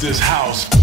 this house.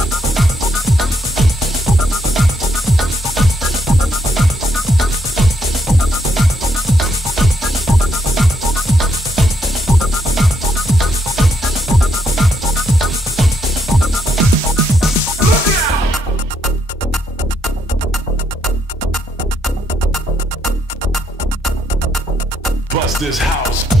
Bust this house.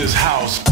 This house.